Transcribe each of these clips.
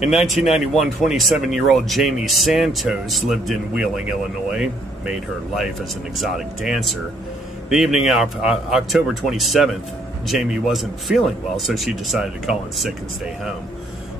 In 1991, 27 year old Jamie Santos lived in Wheeling, Illinois, made her life as an exotic dancer. The evening of uh, October 27th, Jamie wasn't feeling well, so she decided to call in sick and stay home.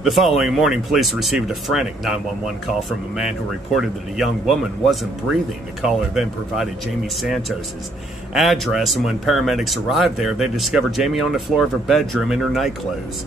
The following morning, police received a frantic 911 call from a man who reported that a young woman wasn't breathing. The caller then provided Jamie Santos's address, and when paramedics arrived there, they discovered Jamie on the floor of her bedroom in her nightclothes.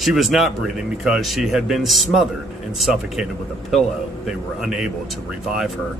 She was not breathing because she had been smothered and suffocated with a pillow. They were unable to revive her.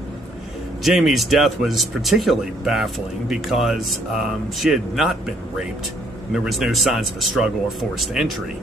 Jamie's death was particularly baffling because um, she had not been raped, and there was no signs of a struggle or forced entry.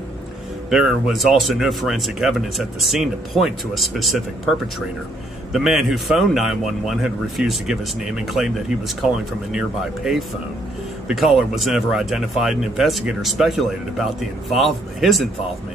There was also no forensic evidence at the scene to point to a specific perpetrator. The man who phoned 911 had refused to give his name and claimed that he was calling from a nearby payphone. The caller was never identified, and investigators speculated about the involvement, his involvement